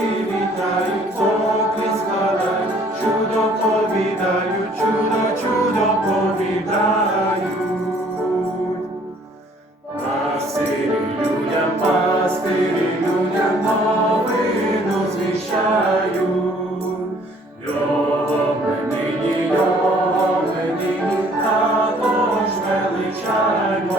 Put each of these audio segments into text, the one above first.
І Вітаю, поки згадай, чудо повідаю, чудо.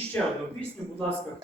Ще одну пісню, будь ласка,